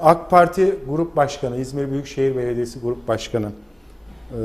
AK Parti Grup Başkanı, İzmir Büyükşehir Belediyesi Grup Başkanı, e,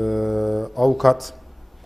Avukat,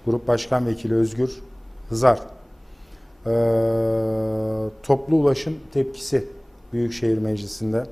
Grup Başkan Vekili Özgür Hızar, e, toplu ulaşım tepkisi Büyükşehir Meclisi'nde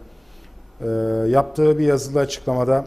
e, yaptığı bir yazılı açıklamada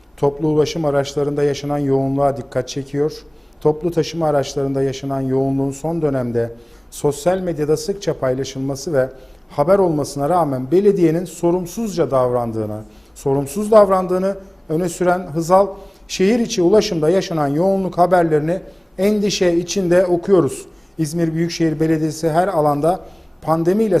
toplu ulaşım araçlarında yaşanan yoğunluğa dikkat çekiyor. Toplu taşıma araçlarında yaşanan yoğunluğun son dönemde sosyal medyada sıkça paylaşılması ve haber olmasına rağmen belediyenin sorumsuzca davrandığını, sorumsuz davrandığını öne süren Hızal, şehir içi ulaşımda yaşanan yoğunluk haberlerini endişe içinde okuyoruz. İzmir Büyükşehir Belediyesi her alanda pandemiyle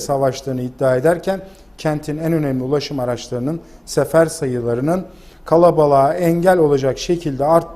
savaştığını iddia ederken kentin en önemli ulaşım araçlarının sefer sayılarının kalabalığa engel olacak şekilde art,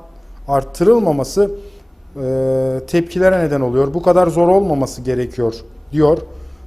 arttırılmaması e, tepkilere neden oluyor. Bu kadar zor olmaması gerekiyor diyor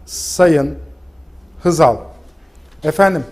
Sayın Hızal. Efendim